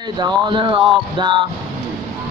The owner of the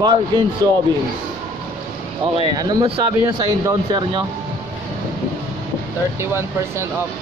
Barkin Sobbings. Okay, ano masasabi niyo sa endorser nyo? 31% off.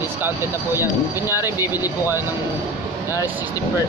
Discounted na po yan. Kunyari, bibili po kayo ng kunyari 60, per,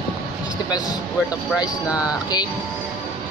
60 pesos worth of price na cake.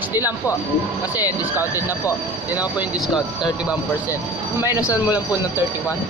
60 lang po. Kasi discounted na po. Tinan mo po yung discount, 31%. Minusan mo lang po ng 31.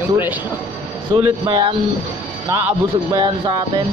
Yung So- presyo. Sulit ba yan? Nakakabusog ba yan sa atin?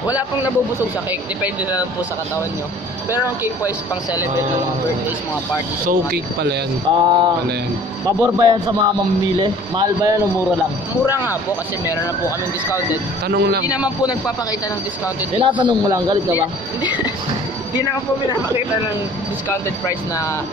Wala pong nabubusog sa cake. Depende na lang po sa katawan nyo. Pero ang cake po is pang celebrate ng mga birthdays, mga parties. So cake pala yan. Ah, Pala yan. pabor ba yan sa mga mamimili? Mahal ba yan o mura lang? Mura nga po kasi meron na po kaming discounted. Tanong lang. Hindi naman po nagpapakita ng discounted. Tinatanong mo lang, galit ka ba? Hindi, hindi naman po pinapakita ng discounted price na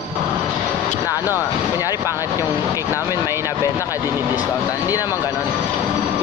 na ano, kunyari pangit yung cake namin, may nabenta kaya dinidiscountan. Hindi naman ganon.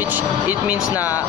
Which it means na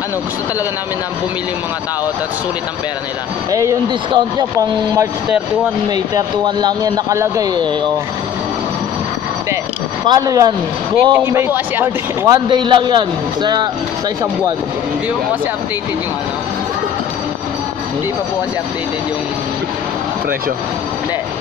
ano, gusto talaga namin na bumili yung mga tao at sulit ang pera nila. Eh, yung discount niya pang March 31, May 31 lang yan nakalagay eh. Oh. Hindi, Paano yan? Kung Iba may po kasi March, one day lang yan sa, sa isang buwan. hindi pa po kasi updated yung ano. Hindi pa po kasi updated yung Presyo.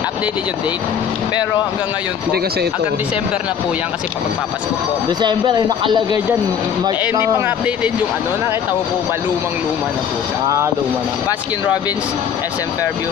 Updated yung date. Pero hanggang ngayon po, Hindi kasi ito- hanggang December na po yan kasi pa magpapasko po. December ay nakalagay dyan. March Eh, hindi pa nga updated yung ano, nakita mo po ba, lumang-luma na po siya. Ah, luma na. Baskin Robbins, SM Fairview.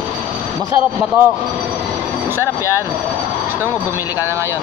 Masarap ba to? Masarap yan. Gusto mo, bumili ka na ngayon.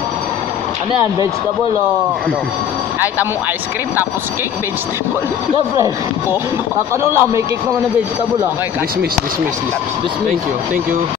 Ano yan? Vegetable o ano? Ay, tamong ice cream, tapos cake, vegetable. Siyempre. Bongo. Tatanong lang, may cake naman na vegetable ah. Okay, Dismiss, dismiss, dismiss. Dismiss. Thank you, thank you.